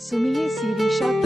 सुनिए से कृपया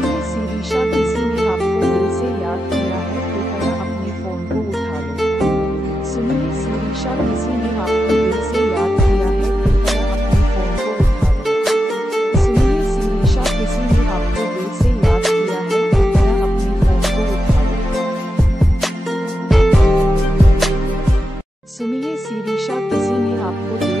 सुनिए सीरीशा किसी ने आपको दिल